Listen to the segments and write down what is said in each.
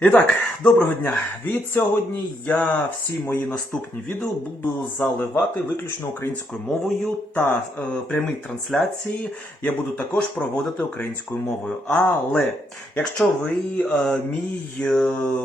І так, доброго дня! Від сьогодні я всі мої наступні відео буду заливати виключно українською мовою та е, прямі трансляції я буду також проводити українською мовою. Але якщо ви е, мій е,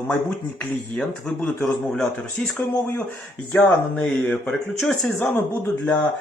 майбутній клієнт, ви будете розмовляти російською мовою, я на неї переключуся і з вами буду для е,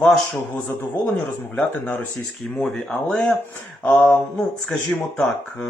вашого задоволення розмовляти на російській мові. Але, е, ну, скажімо так, е,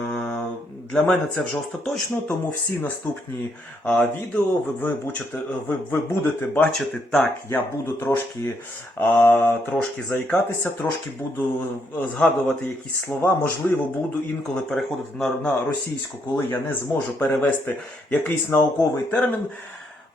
для мене це вже остаточно, тому всі наступні а, відео ви, ви, будете, ви, ви будете бачити так. Я буду трошки, а, трошки заїкатися, трошки буду е, згадувати якісь слова. Можливо, буду інколи переходити на, на російську, коли я не зможу перевести якийсь науковий термін.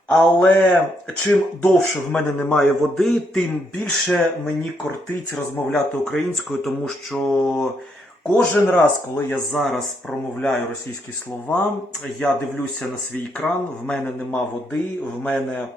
Але чим довше в мене немає води, тим більше мені кортить розмовляти українською, тому що кожен раз, коли я зараз промовляю російські слова, я дивлюся на свій екран, в мене нема води, в мене е,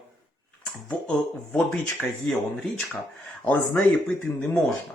водичка є, он річка, але з неї пити не можна.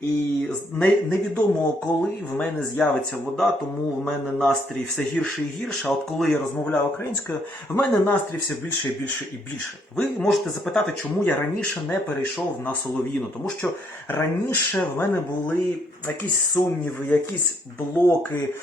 І не, невідомо коли в мене з'явиться вода, тому в мене настрій все гірше і гірше. А от коли я розмовляю українською, в мене настрій все більше і більше і більше. Ви можете запитати, чому я раніше не перейшов на солов'їну, тому що раніше в мене були якісь сумніви, якісь блоки.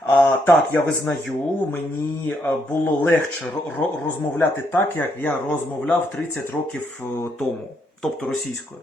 А, так, я визнаю, мені було легше ро- ро- розмовляти так, як я розмовляв 30 років е, тому, тобто російською.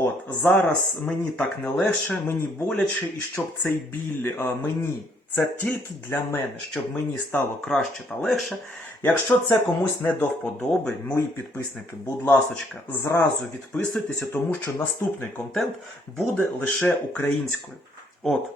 От зараз мені так не легше, мені боляче, і щоб цей біль е, мені це тільки для мене, щоб мені стало краще та легше. Якщо це комусь не до вподоби, мої підписники, будь ласочка, зразу відписуйтеся, тому що наступний контент буде лише українською. От.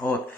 От.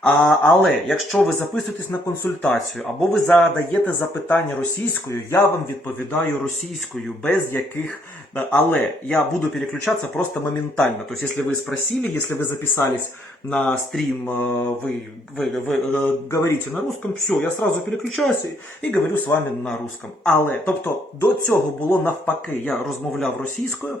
А, але якщо ви записуєтесь на консультацію або ви задаєте запитання російською, я вам відповідаю російською, без яких. Але я буду переключатися просто моментально. То есть, если вы спросили, если вы записались на стрим, э, вы, вы, вы э, говорите на русском, все, я сразу переключаюся і, і говорю з вами на русском. Але, тобто, до цього було навпаки, я розмовляв російською,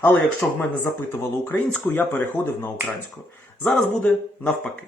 але якщо в мене запитували українською, я переходив на українську. Зараз буде навпаки.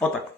Отак.